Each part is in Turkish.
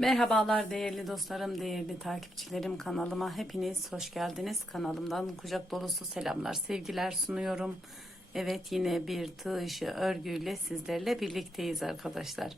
Merhabalar değerli dostlarım, değerli takipçilerim kanalıma hepiniz hoş geldiniz. Kanalımdan kucak dolusu selamlar, sevgiler sunuyorum. Evet yine bir tığ işi örgüyle sizlerle birlikteyiz arkadaşlar.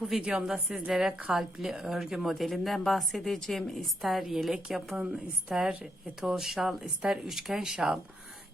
Bu videomda sizlere kalpli örgü modelinden bahsedeceğim. İster yelek yapın, ister etol şal, ister üçgen şal.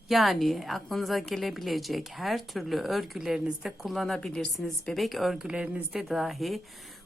Yani aklınıza gelebilecek her türlü örgülerinizde kullanabilirsiniz. Bebek örgülerinizde dahi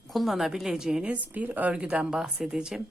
kullanabileceğiniz bir örgüden bahsedeceğim.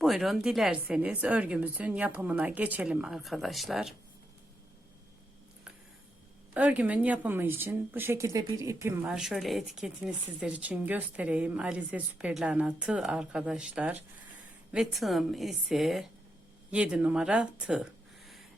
Buyurun dilerseniz örgümüzün yapımına geçelim arkadaşlar. Örgümün yapımı için bu şekilde bir ipim var. Şöyle etiketini sizler için göstereyim. Alize Süperlana tığ arkadaşlar. Ve tığım ise 7 numara tığ.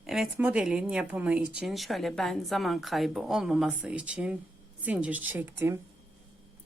Evet modelin yapımı için şöyle ben zaman kaybı olmaması için zincir çektim.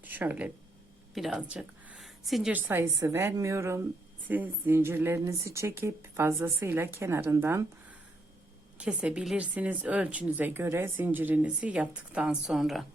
Şöyle birazcık zincir sayısı vermiyorum. Siz zincirlerinizi çekip fazlasıyla kenarından kesebilirsiniz ölçünüze göre zincirinizi yaptıktan sonra.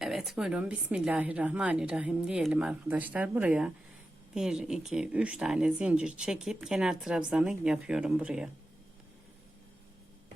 Evet buyurun Bismillahirrahmanirrahim diyelim arkadaşlar. Buraya 1 2 3 tane zincir çekip kenar trabzanı yapıyorum buraya.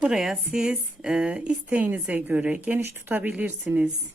Buraya siz e, isteğinize göre geniş tutabilirsiniz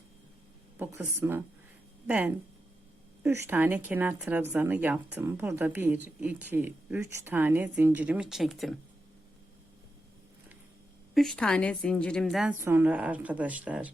bu kısmı. Ben 3 tane kenar trabzanı yaptım. Burada 1 2 3 tane zincirimi çektim. 3 tane zincirimden sonra arkadaşlar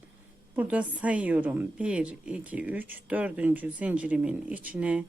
burada sayıyorum 1 2 3 4. zincirimin içine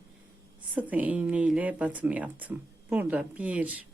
sık iğne ile batım yaptım. Burada 1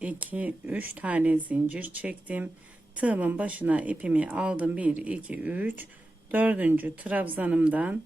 2 3 tane zincir çektim. Tığımın başına ipimi aldım. 1 2 3 4. trabzanımdan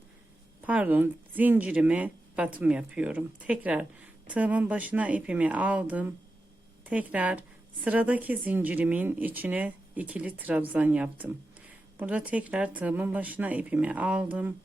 pardon zincirime batım yapıyorum. Tekrar tığımın başına ipimi aldım. Tekrar sıradaki zincirimin içine ikili trabzan yaptım. Burada tekrar tığımın başına ipimi aldım.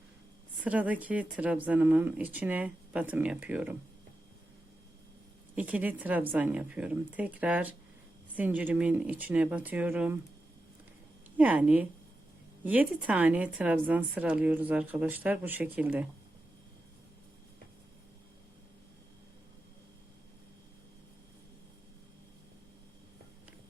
Sıradaki trabzanımın içine batım yapıyorum. İkili trabzan yapıyorum. Tekrar zincirimin içine batıyorum. Yani 7 tane trabzan sıralıyoruz arkadaşlar bu şekilde.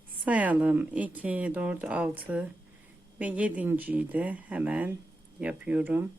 Sayalım 2 4 6 ve 7.yi de hemen yapıyorum.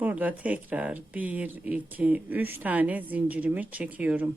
Burada tekrar 1 2 3 tane zincirimi çekiyorum.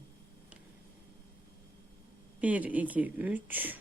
1 2 3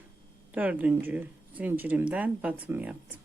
dördüncü zincirimden batım yaptım.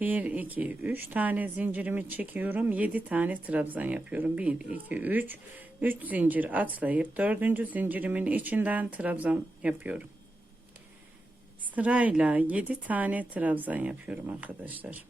1 2 3 tane zincirimi çekiyorum. 7 tane trabzan yapıyorum. 1 2 3 3 zincir atlayıp dördüncü zincirimin içinden trabzan yapıyorum. Sırayla 7 tane trabzan yapıyorum arkadaşlar.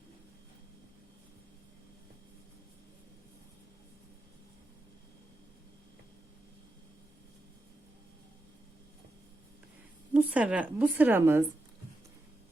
Bu sıra bu sıramız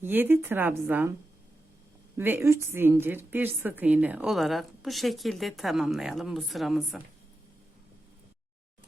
7 trabzan ve 3 zincir bir sık iğne olarak bu şekilde tamamlayalım bu sıramızı.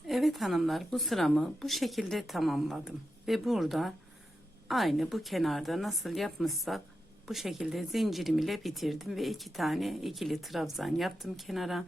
Evet hanımlar bu sıramı bu şekilde tamamladım ve burada aynı bu kenarda nasıl yapmışsak bu şekilde zincirim ile bitirdim ve iki tane ikili trabzan yaptım kenara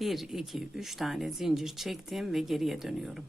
1 2 3 tane zincir çektim ve geriye dönüyorum.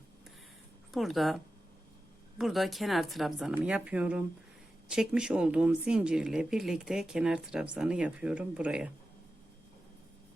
Burada burada kenar trabzanımı yapıyorum çekmiş olduğum zincir ile birlikte kenar trabzanı yapıyorum buraya.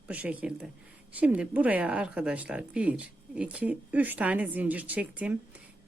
Bu şekilde. Şimdi buraya arkadaşlar 1 2 3 tane zincir çektim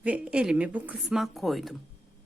ve elimi bu kısma koydum.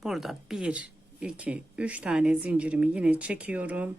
Burada 1 2 3 tane zincirimi yine çekiyorum.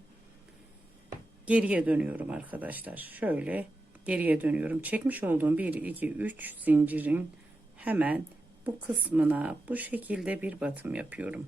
Geriye dönüyorum arkadaşlar. Şöyle geriye dönüyorum. Çekmiş olduğum 1 2 3 zincirin hemen bu kısmına bu şekilde bir batım yapıyorum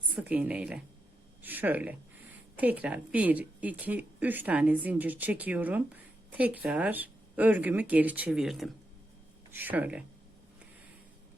sık iğne ile şöyle. Tekrar 1 2 3 tane zincir çekiyorum. Tekrar örgümü geri çevirdim. Şöyle.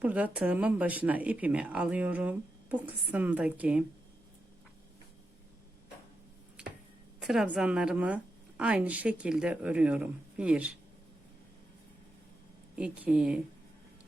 Burada tığımın başına ipimi alıyorum. Bu kısımdaki trabzanlarımı aynı şekilde örüyorum. 1 2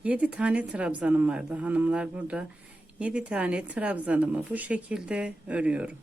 7 tane trabzanım vardı hanımlar burada 7 tane trabzanımı bu şekilde örüyorum.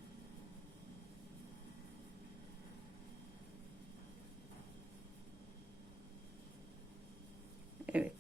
Evet.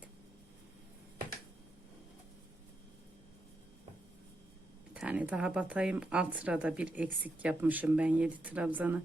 Bir tane daha batayım. Alt sırada bir eksik yapmışım ben 7 trabzanı.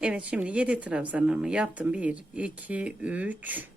Evet şimdi 7 trabzanımı yaptım. 1 2 3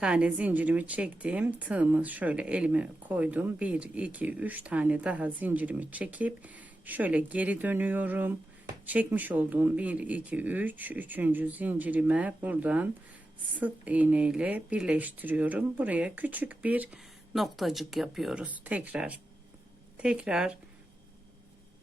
tane zincirimi çektim. Tığımı şöyle elime koydum. 1, 2, 3 tane daha zincirimi çekip şöyle geri dönüyorum. Çekmiş olduğum 1, 2, 3, 3. zincirime buradan sık iğne ile birleştiriyorum. Buraya küçük bir noktacık yapıyoruz. Tekrar tekrar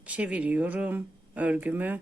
çeviriyorum örgümü.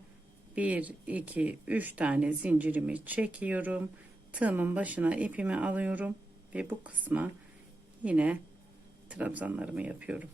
1 2 3 tane zincirimi çekiyorum. Tığımın başına ipimi alıyorum ve bu kısma yine trabzanlarımı yapıyorum.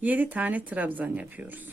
Yedi tane trabzan yapıyoruz.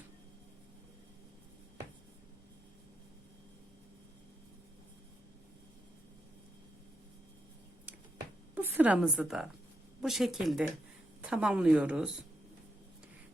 Bu sıramızı da bu şekilde tamamlıyoruz.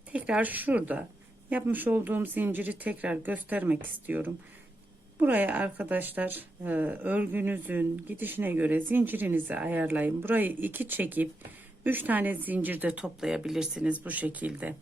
Tekrar şurada yapmış olduğum zinciri tekrar göstermek istiyorum. Buraya arkadaşlar e, örgünüzün gidişine göre zincirinizi ayarlayın. Burayı iki çekip 3 tane zincirde toplayabilirsiniz bu şekilde.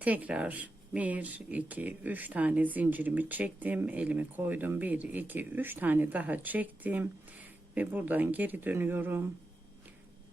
Tekrar 1 2 3 tane zincirimi çektim. Elimi koydum. 1 2 3 tane daha çektim ve buradan geri dönüyorum.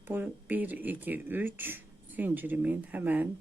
Bu 1 2 3 zincirimin hemen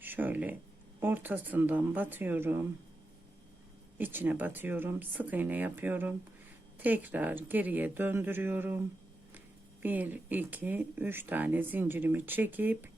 şöyle ortasından batıyorum. içine batıyorum. Sık iğne yapıyorum. Tekrar geriye döndürüyorum. 1 2 3 tane zincirimi çekip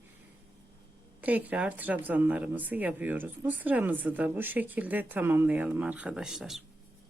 tekrar trabzanlarımızı yapıyoruz. Bu sıramızı da bu şekilde tamamlayalım arkadaşlar.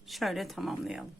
Şöyle tamamlayalım.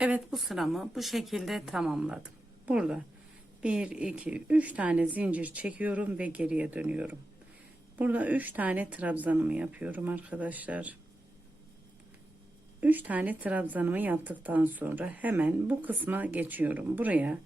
Evet bu sıramı bu şekilde tamamladım. Burada 1 2 3 tane zincir çekiyorum ve geriye dönüyorum. Burada 3 tane trabzanımı yapıyorum arkadaşlar. 3 tane trabzanımı yaptıktan sonra hemen bu kısma geçiyorum. Buraya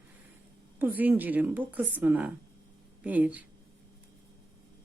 bu zincirin bu kısmına 1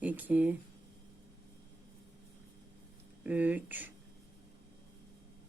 2 3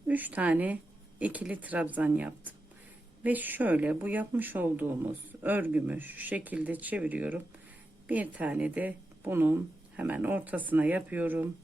3 tane ikili trabzan yaptım. Ve şöyle bu yapmış olduğumuz örgümü şu şekilde çeviriyorum. Bir tane de bunun hemen ortasına yapıyorum.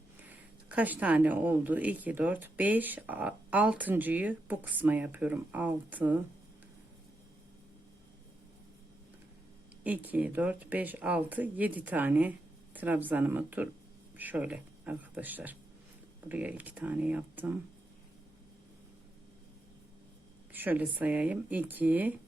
Kaç tane oldu? 2, 4, 5, 6.yı bu kısma yapıyorum. 6 2, 4, 5, 6, 7 tane trabzanımı tur şöyle arkadaşlar. Buraya iki tane yaptım. Şöyle sayayım. 2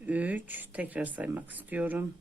3 tekrar saymak istiyorum.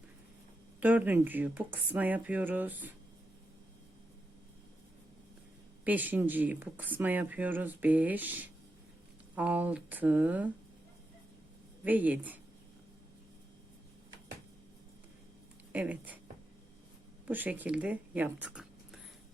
Dördüncüyü bu kısma yapıyoruz. Beşinciyi bu kısma yapıyoruz. 5 6 ve 7 Evet bu şekilde yaptık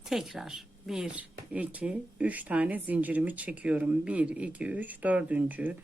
tekrar 1 2 3 tane zincirimi çekiyorum 1 2 3 dördüncü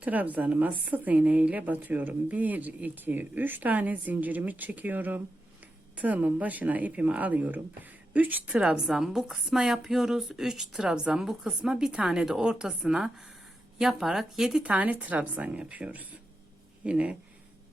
trabzanıma sık iğne ile batıyorum. 1 2 3 tane zincirimi çekiyorum. Tığımın başına ipimi alıyorum. 3 trabzan bu kısma yapıyoruz. 3 trabzan bu kısma bir tane de ortasına yaparak 7 tane trabzan yapıyoruz. Yine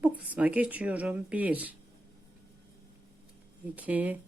bu kısma geçiyorum. 1 2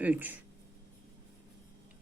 3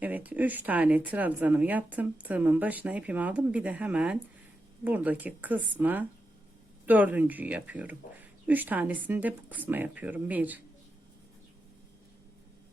Evet 3 tane trabzanımı yaptım. Tığımın başına ipimi aldım. Bir de hemen buradaki kısma dördüncüyü yapıyorum 3 tanesini de bu kısma yapıyorum 1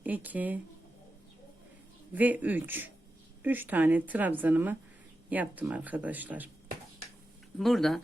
2 ve 3 3 tane trabzanımı yaptım arkadaşlar burada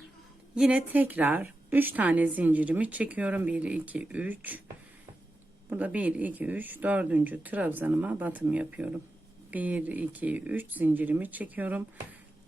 yine tekrar 3 tane zincirimi çekiyorum 1 2 3 Burada 1, 2, 3, 4. trabzanıma batım yapıyorum. 1, 2, 3 zincirimi çekiyorum.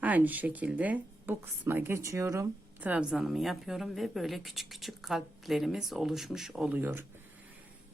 Aynı şekilde bu kısma geçiyorum. Trabzanımı yapıyorum ve böyle küçük küçük kalplerimiz oluşmuş oluyor.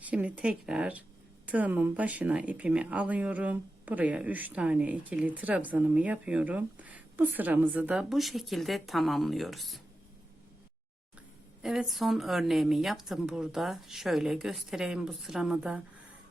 Şimdi tekrar tığımın başına ipimi alıyorum. Buraya 3 tane ikili trabzanımı yapıyorum. Bu sıramızı da bu şekilde tamamlıyoruz. Evet son örneğimi yaptım burada. Şöyle göstereyim bu sıramı da.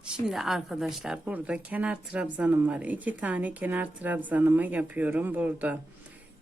Şimdi arkadaşlar burada kenar trabzanım var. İki tane kenar trabzanımı yapıyorum burada.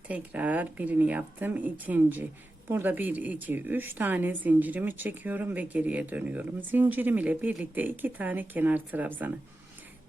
Tekrar birini yaptım. ikinci. Burada 1, 2, 3 tane zincirimi çekiyorum ve geriye dönüyorum. Zincirim ile birlikte iki tane kenar trabzanı.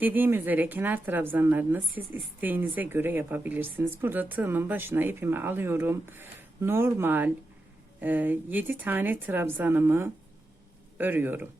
Dediğim üzere kenar trabzanlarını siz isteğinize göre yapabilirsiniz. Burada tığımın başına ipimi alıyorum. Normal e, 7 tane trabzanımı örüyorum.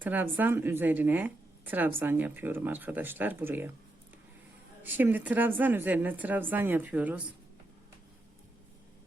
Trabzan üzerine trabzan yapıyorum arkadaşlar buraya. Şimdi trabzan üzerine trabzan yapıyoruz.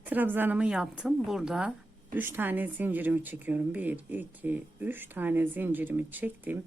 Trabzanımı yaptım. Burada 3 tane zincirimi çekiyorum. 1 2 3 tane zincirimi çektim.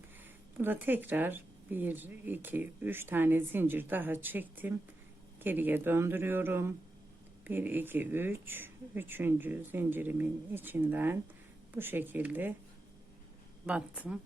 Burada tekrar 1 2 3 tane zincir daha çektim. Geriye döndürüyorum. 1 2 3 üçüncü zincirimin içinden bu şekilde battım.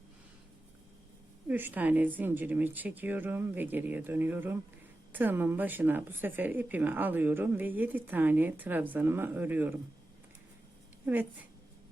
3 tane zincirimi çekiyorum ve geriye dönüyorum. Tığımın başına bu sefer ipimi alıyorum ve 7 tane trabzanımı örüyorum. Evet,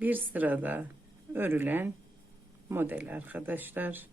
bir sırada örülen model arkadaşlar.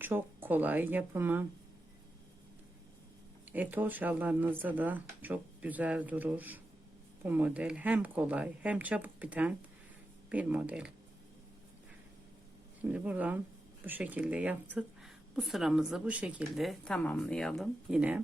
Çok kolay yapımı. Etol şallarınızda da çok güzel durur. Bu model hem kolay hem çabuk biten bir model. Şimdi buradan bu şekilde yaptık. Bu sıramızı bu şekilde tamamlayalım. Yine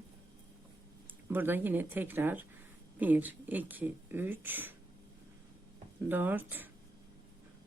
burada yine tekrar 1 2 3 4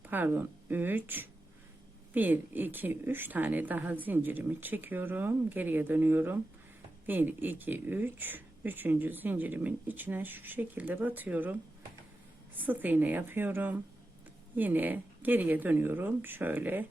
pardon 3 1 2 3 tane daha zincirimi çekiyorum. Geriye dönüyorum. 1 2 3 üçüncü zincirimin içine şu şekilde batıyorum. Sık iğne yapıyorum. Yine geriye dönüyorum. Şöyle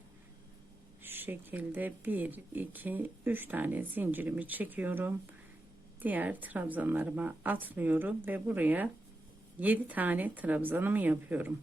şekilde 1 2 3 tane zincirimi çekiyorum diğer trabzanlarıma atlıyorum ve buraya 7 tane trabzanımı yapıyorum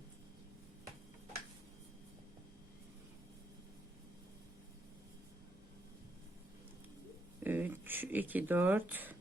Üç, iki, dört,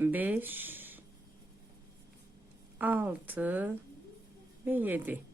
beş, altı ve yedi.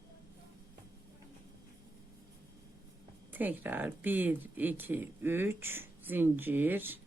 Tekrar 1 2 3 zincir.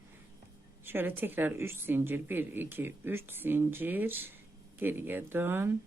Şöyle tekrar 3 zincir. 1 2 3 zincir. Geriye dön.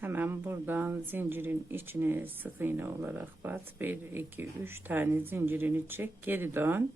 Hemen buradan zincirin içine sık iğne olarak bat. 1 2 3 tane zincirini çek. Geri dön.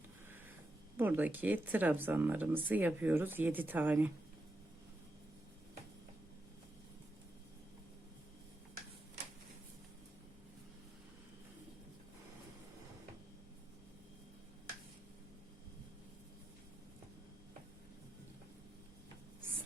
Buradaki trabzanlarımızı yapıyoruz 7 tane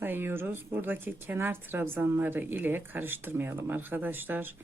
sayıyoruz. Buradaki kenar trabzanları ile karıştırmayalım arkadaşlar.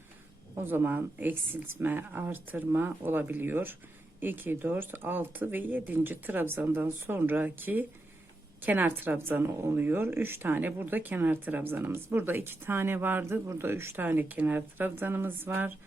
O zaman eksiltme, artırma olabiliyor. 2, 4, 6 ve 7. trabzandan sonraki kenar trabzanı oluyor. 3 tane burada kenar trabzanımız. Burada 2 tane vardı. Burada 3 tane kenar trabzanımız var.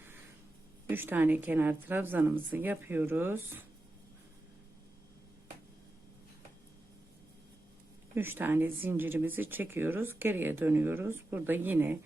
3 tane kenar trabzanımızı yapıyoruz. 3 tane zincirimizi çekiyoruz geriye dönüyoruz. Burada yine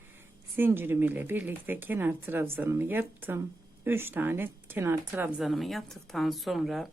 zincirim ile birlikte kenar trabzanımı yaptım. 3 tane kenar trabzanımı yaptıktan sonra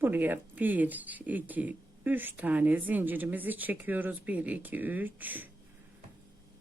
buraya 1 2 3 tane zincirimizi çekiyoruz. 1 2 3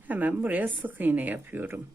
hemen buraya sık iğne yapıyorum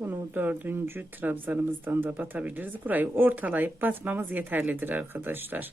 bunu dördüncü trabzanımızdan da batabiliriz. Burayı ortalayıp batmamız yeterlidir arkadaşlar.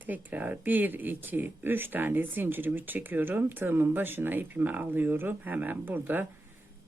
Tekrar 1 2 3 tane zincirimi çekiyorum. Tığımın başına ipimi alıyorum. Hemen burada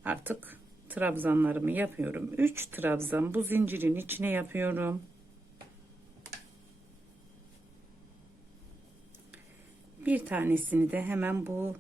artık trabzanlarımı yapıyorum. 3 trabzan bu zincirin içine yapıyorum. Bir tanesini de hemen bu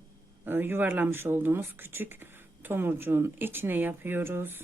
e, yuvarlamış olduğumuz küçük tomurcuğun içine yapıyoruz.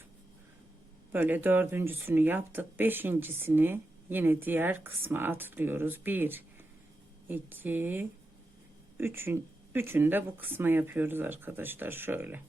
Böyle dördüncüsünü yaptık. Beşincisini yine diğer kısma atlıyoruz. Bir, iki, üçün, üçünü de bu kısma yapıyoruz arkadaşlar. Şöyle.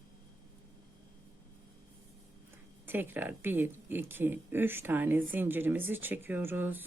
Tekrar bir, iki, üç tane zincirimizi çekiyoruz.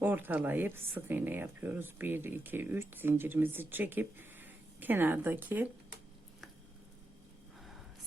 Ortalayıp sık iğne yapıyoruz. Bir, iki, üç zincirimizi çekip kenardaki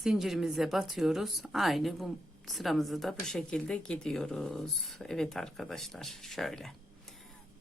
zincirimize batıyoruz. Aynı bu sıramızı da bu şekilde gidiyoruz. Evet arkadaşlar şöyle.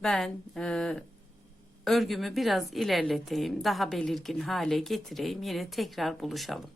Ben e, örgümü biraz ilerleteyim. Daha belirgin hale getireyim. Yine tekrar buluşalım.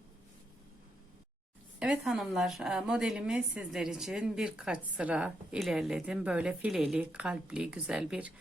Evet hanımlar e, modelimi sizler için birkaç sıra ilerledim. Böyle fileli, kalpli, güzel bir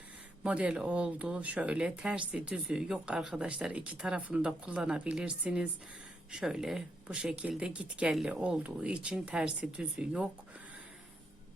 model oldu. Şöyle tersi düzü yok arkadaşlar. iki tarafında kullanabilirsiniz. Şöyle bu şekilde gitgelli olduğu için tersi düzü yok.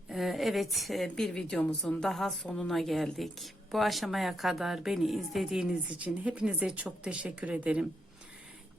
E, Evet e, bir videomuzun daha sonuna geldik. Bu aşamaya kadar beni izlediğiniz için hepinize çok teşekkür ederim.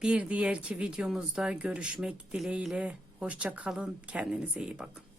Bir diğerki videomuzda görüşmek dileğiyle. Hoşça kalın. Kendinize iyi bakın.